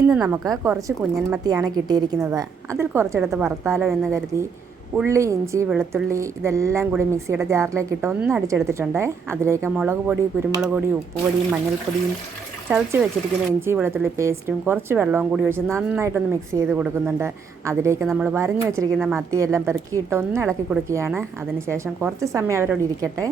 ഇന്ന് നമുക്ക് കുറച്ച് കുഞ്ഞൻമത്തിയാണ് കിട്ടിയിരിക്കുന്നത്. അതിൽ കുറച്ചെടുത്ത് വറുത്താലോ എന്ന് കരുതി ഉള്ളി ഇഞ്ചി വെളുത്തുള്ളി ഇതെല്ലാം കൂടി മിക്സിയുടെ ജാറിലേക്ക് ഇട്ട് ഒന്ന് അടിച്ചെടുത്തിട്ടുണ്ട്. അതിലേക്ക് മുളക് പൊടി കുരുമുളക് പൊടി ഉപ്പുപൊടിയും മഞ്ഞൾപ്പൊടിയും ചതച്ച് വെച്ചിരിക്കുന്ന ഇഞ്ചി വെളുത്തുള്ളി പേസ്റ്റും കുറച്ച് വെള്ളവും കൂടി ഒഴിച്ച് നന്നായിട്ടൊന്ന് മിക്സ് ചെയ്ത് കൊടുക്കുന്നുണ്ട്. അതിലേക്ക് നമ്മൾ വരഞ്ഞു വെച്ചിരിക്കുന്ന മത്തിയെല്ലാം പെറുക്കിയിട്ട് ഒന്ന് ഇളക്കി കൊടുക്കുകയാണ്. അതിനുശേഷം കുറച്ച് സമയം അവരോട് ഇരിക്കട്ടെ.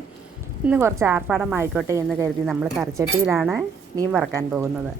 ഇന്ന് കുറച്ച് ആർപ്പാടം ആയിക്കോട്ടെ എന്ന് കരുതി നമ്മൾ കറിച്ചട്ടിയിലാണ് മീൻ വറക്കാൻ പോകുന്നത്.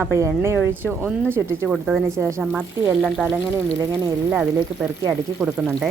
അപ്പോൾ എണ്ണയൊഴിച്ച് ഒന്ന് ചുറ്റിച്ച് കൊടുത്തതിന് ശേഷം മത്തിയെല്ലാം തലങ്ങനെയും വിലങ്ങനെയും എല്ലാം അതിലേക്ക് പെറുക്കി അടുക്കി കൊടുക്കുന്നുണ്ട്.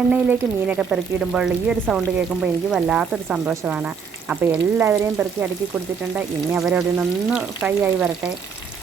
എണ്ണയിലേക്ക് മീനൊക്കെ പെറുക്കിയിടുമ്പോൾ ഈ ഒരു സൗണ്ട് കേൾക്കുമ്പോൾ എനിക്ക് വല്ലാത്തൊരു സന്തോഷമാണ്. അപ്പോൾ എല്ലാവരെയും പെറുക്കി അടുക്കി കൊടുത്തിട്ടുണ്ട്. ഇനി അവരോട് നിന്ന് ഫ്രൈ ആയി വരട്ടെ.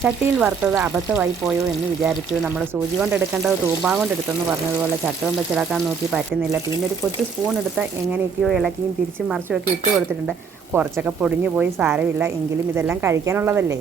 ചട്ടിയിൽ വറുത്തത് അബദ്ധമായി പോയോ എന്ന് വിചാരിച്ചു. നമ്മൾ സൂചി കൊണ്ട് എടുക്കേണ്ടത് തൂമ്പാ കൊണ്ട് എടുത്തെന്ന് പറഞ്ഞതുപോലെ ചട്ടവും വെച്ചിളക്കാൻ നോക്കി പറ്റുന്നില്ല. പിന്നെ ഒരു കൊച്ചു സ്പൂൺ എടുത്ത് എങ്ങനെയൊക്കെയോ ഇളക്കിയും തിരിച്ചും മറിച്ചും ഒക്കെ ഇട്ട് കൊടുത്തിട്ടുണ്ട്. കുറച്ചൊക്കെ പൊടിഞ്ഞു പോയി സാരമില്ല. എങ്കിലും ഇതെല്ലാം കഴിക്കാനുള്ളതല്ലേ?